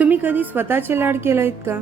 तुम्ही कधी स्वतःचे लाड केला आहेत का?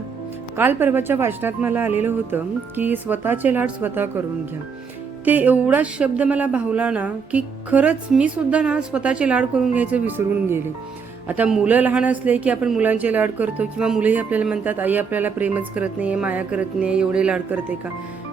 काल परवाच्या वाचनात मला आलेलं होतं की स्वतःचे लाड स्वतः करून घ्या. ते एवढा शब्द मला भावला ना की खरंच मी सुद्धा ना स्वतःचे लाड करून घ्यायचं विसरून गेले. आता मुलं लहान असले की आपण मुलांचे लाड करतो किंवा मुलंही आपल्याला म्हणतात आई आपल्याला प्रेमच करत नाही माया करत नाही एवढे लाड करते का?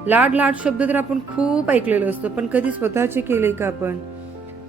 लाड लाड शब्द तर आपण खूप ऐकलेलो असतो पण कधी स्वतःचे केले का आपण?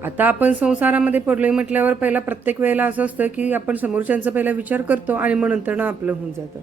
आता आपण संसारामध्ये पडलोय म्हटल्यावर पहिला प्रत्येक वेळेला असं असतं की आपण समोरच्यांचा पहिला विचार करतो आणि मग नंतर ना आपलं होऊन जातं.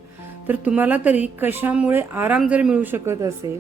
तर तुम्हाला तरी कशामुळे आराम जर मिळू शकत असेल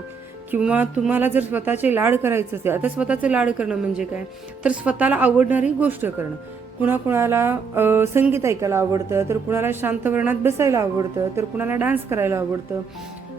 किंवा तुम्हाला जर स्वतःचे लाड करायचं असेल आता स्वतःचे लाड करणं म्हणजे काय? तर स्वतःला आवडणारी गोष्ट करणं. कुणाकुणाला संगीत ऐकायला आवडतं तर कुणाला शांत वर्णात बसायला आवडतं तर कुणाला डान्स करायला आवडतं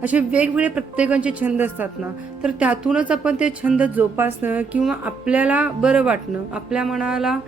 असे वेगवेगळे प्रत्येकांचे छंद असतात ना तर त्यातूनच आपण ते छंद जोपासणं किंवा आपल्याला बरं वाटणं आपल्या मनाला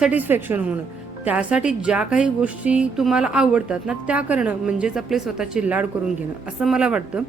सॅटिस्फॅक्शन होणं त्यासाठी ज्या काही गोष्टी तुम्हाला आवडतात ना त्या करणं म्हणजेच आपले स्वतःची लाड करून घेणं असं मला वाटतं.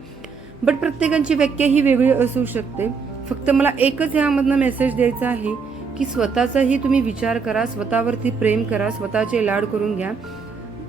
बट प्रत्येकांची व्याख्या ही वेगळी असू शकते. फक्त मला एकच यामधनं मेसेज द्यायचा आहे की स्वतःचाही तुम्ही विचार करा स्वतःवरती प्रेम करा स्वतःचे लाड करून घ्या.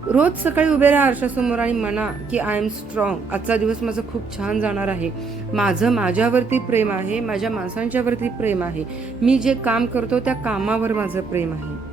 रोज सकाळी उभे राहा आरशासमोर आणि म्हणा की आय एम स्ट्रॉंग आजचा दिवस माझा खूप छान जाणार आहे. माझं माझ्यावरती प्रेम आहे माझ्या माणसांच्यावरती प्रेम आहे. मी जे काम करतो त्या कामावर माझं प्रेम आहे.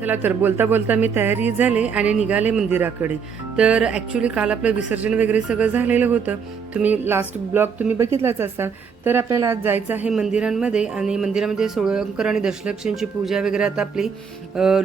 चला तर बोलता बोलता मी तयारी झाले आणि निघाले मंदिराकडे. तर ॲक्च्युली काल आपलं विसर्जन वगैरे सगळं झालेलं होतं. तुम्ही लास्ट ब्लॉग तुम्ही बघितलाच असाल. तर आपल्याला आज जायचं आहे मंदिरांमध्ये आणि मंदिरामध्ये सोळंकर आणि दशलक्षांची पूजा वगैरे आता आपली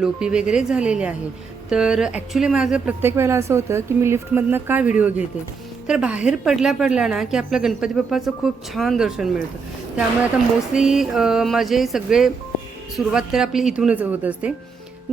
लोपी वगैरे झालेली आहे. तर ॲक्च्युली माझं प्रत्येक वेळेला असं होतं की मी लिफ्टमधनं का व्हिडिओ घेते? तर बाहेर पडल्या पडल्या ना की आपल्या गणपती बाप्पाचं खूप छान दर्शन मिळतं. त्यामुळे आता मोस्टली माझे सगळे सुरुवात तर आपली इथूनच होत असते.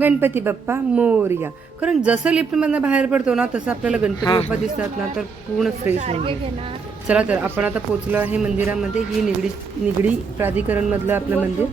गणपती बाप्पा मोरया. कारण जसं लिफ्टमधनं बाहेर पडतो ना तसं आपल्याला गणपती बाप्पा दिसतात ना तर पूर्ण फ्रेश जातं. चला तर आपण आता पोचलो आहे मंदिरामध्ये. ही निगडी निगडी प्राधिकरण मधलं आपलं मंदिर.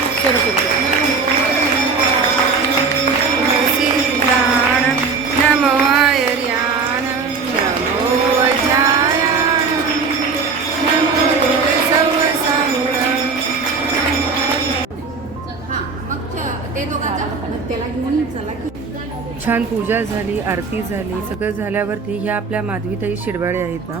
छान पूजा झाली आरती झाली सगळं झाल्यावरती ह्या आपल्या माधवीताई शिरवाळे आहेत ना.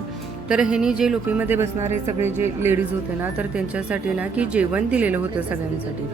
तर ह्यांनी जे लोपीमध्ये बसणारे सगळे जे लेडीज होते ना तर त्यांच्यासाठी ना की जेवण दिलेलं होतं सगळ्यांसाठी.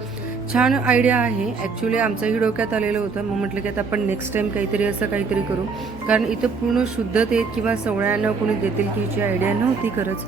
छान आयडिया आहे. ॲक्च्युली आमचंही डोक्यात आलेलं होतं. मग म्हटलं की आता आपण नेक्स्ट टाईम काहीतरी असं काहीतरी करू. कारण इथं पूर्ण शुद्धतेत किंवा सवळ्यांना कोणी देतील की जी आयडिया नव्हती खरंच.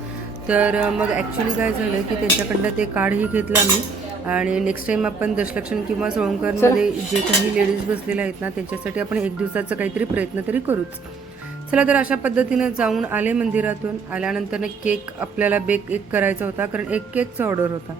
तर मग ॲक्च्युली काय झालं की त्यांच्याकडनं ते कार्डही घेतलं मी आणि नेक्स्ट टाइम आपण दशलक्षण किंवा सोळंकरमध्ये जे काही लेडीज बसलेल्या आहेत ना त्यांच्यासाठी आपण एक दिवसाचा काहीतरी प्रयत्न तरी करूच. चला तर अशा पद्धतीनं जाऊन आले मंदिरातून. आल्यानंतर केक आपल्याला बेक एक करायचा होता कारण एक केकचा ऑर्डर होता.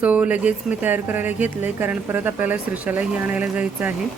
सो लगेच मी तयार करायला घेतलंय कारण परत आपल्याला श्रीशालाही आणायला जायचं आहे.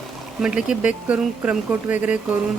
म्हटलं की बेक करून क्रमकोट वगैरे करून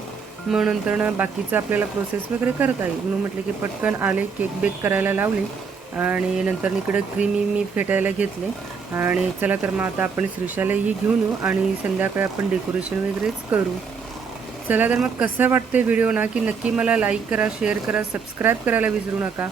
मग नंतर ना बाकीचं आपल्याला प्रोसेस वगैरे करता येईल. म्हणून म्हटलं की पटकन आले केक बेक करायला लावले. आणि नंतर इकडं क्रीमी मी फेटायला घेतले. आणि चला तर मग आता आपण श्रीशालाही घेऊन येऊ आणि संध्याकाळी आपण डेकोरेशन वगैरेच करू. चला तर मग कसं वाटतं व्हिडिओ ना? की नक्की मला लाईक करा शेअर करा सबस्क्राईब करायला विसरू नका.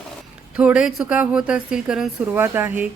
थोडे चुका होत असतील कारण सुरुवात आहे.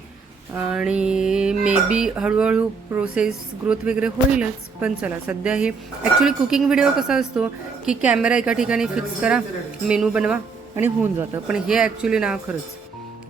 आणि मे बी हळूहळू प्रोसेस ग्रोथ वगैरे होईलच. पण चला सध्या हे ॲक्च्युली कुकिंग व्हिडिओ कसा असतो? की कॅमेरा एका ठिकाणी फिक्स करा मेनू बनवा आणि होऊन जातं. पण हे ॲक्च्युली ना खरंच.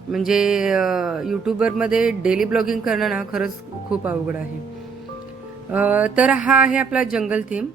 म्हणजे यूट्यूबरमध्ये डेली ब्लॉगिंग करणं ना खरंच खूप अवघड आहे. तर हा आहे आपला जंगल थीम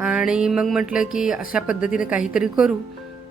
आणि मग म्हटलं की अशा पद्धतीने काहीतरी करू.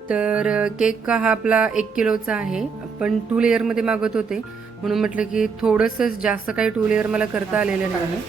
तर केक हा आपला एक किलोचा आहे. पण टू लेअरमध्ये मागत होते. म्हणून म्हटलं की थोडंसं जास्त काही टू लेअर मला करता आलेलं नाही.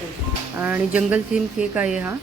आणि जंगल थीम केक आहे हा.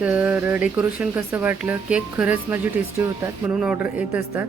तर डेकोरेशन कसं वाटलं? केक खरंच माझी टेस्टी होतात म्हणून ऑर्डर येत असतात.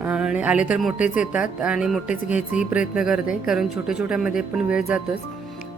आणि आले तर मोठेच येतात आणि मोठेच घ्यायचाही प्रयत्न करते कारण छोट्या छोट्यामध्ये पण वेळ जातोच.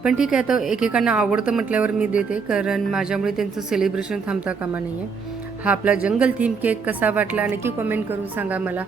पण ठीक आहे आता एकेकांना आवडतं म्हटल्यावर मी देते कारण माझ्यामुळे त्यांचं सेलिब्रेशन थांबता कामा नाही आहे हा आपला जंगल थीम केक कसा वाटला नक्की कमेंट करून सांगा मला.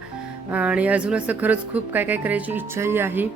आणि अजून असं खरंच खूप काय काय करायची इच्छाही आहे.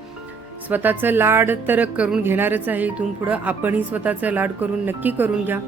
स्वतःचं लाड तर करून घेणारच आहे इथून पुढं आपणही स्वतःचं लाड करून नक्की करून घ्या.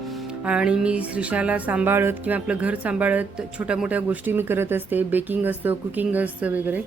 आणि मी श्रीशाला सांभाळत किंवा आपलं घर सांभाळत छोट्या मोठ्या गोष्टी मी करत असते. बेकिंग असतं कुकिंग असतं वगैरे.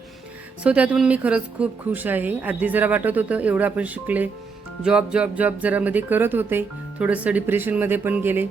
सो त्यातून मी खरंच खूप खुश आहे. आधी जरा वाटत होतं एवढं आपण शिकले. जॉब जॉब जॉब जरा मध्ये करत होते. थोडंसं डिप्रेशनमध्ये पण गेले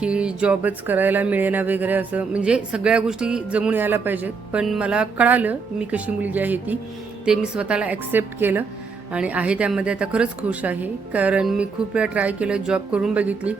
की जॉबच करायला मिळेना वगैरे असं. म्हणजे सगळ्या गोष्टी जमून यायला पाहिजेत. पण मला कळालं मी कशी मुलगी आहे ती. ते मी स्वतःला ॲक्सेप्ट केलं. आणि आहे त्यामध्ये आता खरंच खुश आहे. कारण मी खूप वेळा ट्राय केलं जॉब करून बघितली.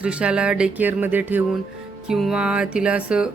श्रीशाला डे केअरमध्ये ठेवून किंवा तिला असं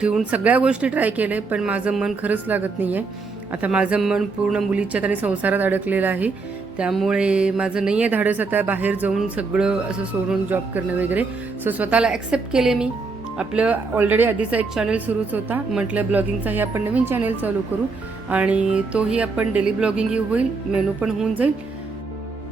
ठेवून सगळ्या गोष्टी ट्राय केल्या पण माझं मन खरंच लागत नाही आहे आता माझं मन पूर्ण मुलीच्यात आणि संसारात अडकलेलं आहे. त्यामुळे माझं नाही आहे धाडस आता बाहेर जाऊन सगळं असं सोडून जॉब करणं वगैरे. सो स्वतःला ॲक्सेप्ट केले मी. आपलं ऑलरेडी आधीचा एक चॅनल सुरूच होता. म्हटलं ब्लॉगिंगचाही आपण नवीन चॅनल चालू करू. आणि तोही आपण डेली ब्लॉगिंगही होईल मेनू पण होऊन जाईल.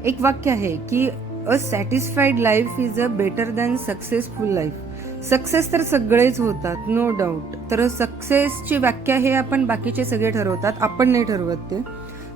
एक वाक्य आहे की a satisfied life is a better than successful life success तर सगळेच होतात नो डाऊट तर सक्सेसची व्याख्या हे आपण बाकीचे सगळे ठरवतात आपण नाही ठरवत ते.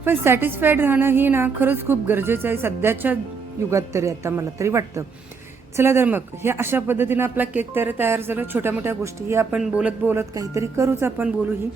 पण सॅटिस्फाईड राहणं ही ना खरंच खूप गरजेचं आहे सध्याच्या युगात तरी आता मला तरी वाटतं. चला तर मग हे अशा पद्धतीनं आपला केक तयार तयार झाला. छोट्या मोठ्या गोष्टी ही आपण बोलत बोलत काहीतरी करूच आपण बोलूही.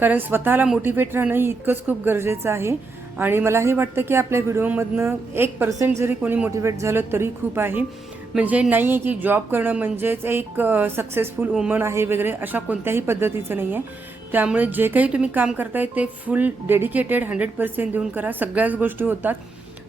कारण स्वतःला मोटिवेट राहणं ही इतकंच खूप गरजेचं आहे. आणि मलाही वाटतं की आपल्या व्हिडिओमधनं एक पर्सेंट जरी कोणी मोटिवेट झालं तरी खूप आहे. म्हणजे नाही आहे की जॉब करणं म्हणजेच एक सक्सेसफुल वुमन आहे वगैरे अशा कोणत्याही पद्धतीचं नाही आहे. त्यामुळे जे काही तुम्ही काम करताय ते फुल डेडिकेटेड हंड्रेड पर्सेंट देऊन करा. सगळ्याच गोष्टी होतात.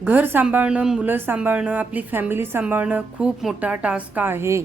घर सांभाळणं मुलं सांभाळणं आपली फॅमिली सांभाळणं खूप मोठा टास्क आहे.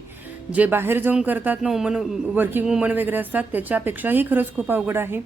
जे बाहेर जाऊन करतात ना वुमन वर्किंग वुमन वगैरे असतात त्याच्यापेक्षाही खरंच खूप अवघड आहे.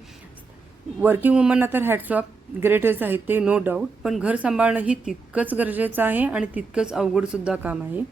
वर्किंग वुमनना तर हॅट्स ऑफ ग्रेटच आहे ते नो डाऊट पण घर सांभाळणं ही तितकंच गरजेचं आहे आणि तितकंच अवघडसुद्धा काम आहे.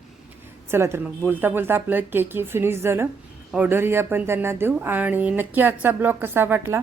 चला तर मग बोलता बोलता आपलं केक फिनिश झालं. ऑर्डरही आपण त्यांना देऊ. आणि नक्की आजचा ब्लॉग कसा वाटला?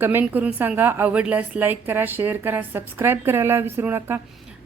कमेंट करून सांगा. आवडल्यास लाईक करा शेअर करा सबस्क्राईब करायला विसरू नका.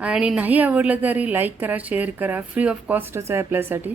आणि नाही आवडलं तरी लाईक करा शेअर करा फ्री ऑफ कॉस्टच आहे आपल्यासाठी.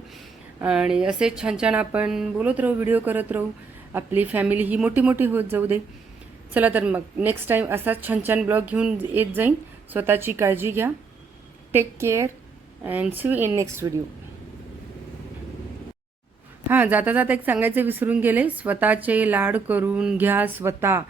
आणि असे छान छान आपण बोलत राहू व्हिडिओ करत राहू. आपली फॅमिली ही मोठी मोठी होत जाऊ दे. चला तर मग नेक्स्ट टाईम असाच छान छान ब्लॉग घेऊन येत जाईन. स्वतःची काळजी घ्या. Take care and see in next video हां जाता जाता एक सांगायचं विसरून गेले. स्वतःचे लाड करून घ्या स्वतः.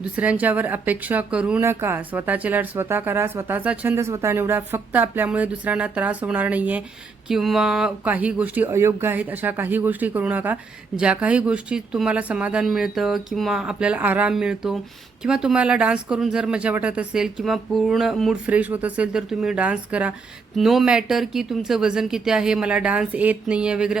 दुसऱ्यांच्यावर अपेक्षा करू नका. स्वतःचे लाड स्वतः करा. स्वतःचा छंद स्वतः निवडा. फक्त आपल्यामुळे दुसऱ्यांना त्रास होणार नाही आहे किंवा काही गोष्टी अयोग्य आहेत अशा काही गोष्टी करू नका. ज्या काही गोष्टी तुम्हाला समाधान मिळतं किंवा आपल्याला आराम मिळतो किंवा तुम्हाला डान्स करून जर मजा वाटत असेल किंवा पूर्ण मूड फ्रेश होत असेल तर तुम्ही डान्स करा. नो मॅटर की तुमचं वजन किती आहे मला डान्स येत नाही आहे वगैरे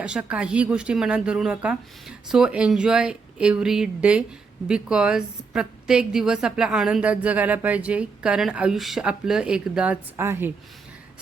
अशा काही गोष्टी मनात धरू नका. So enjoy every day. Because प्रत्येक दिवस आपला आनंदात जगायला पाहिजे कारण आयुष्य आपलं एकदाच आहे.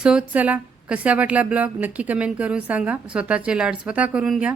सो चला कसा वाटला ब्लॉग? नक्की कमेंट करून सांगा. स्वतःचे लाड स्वतः करून घ्या.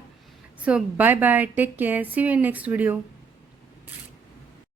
So bye bye take care see you in next video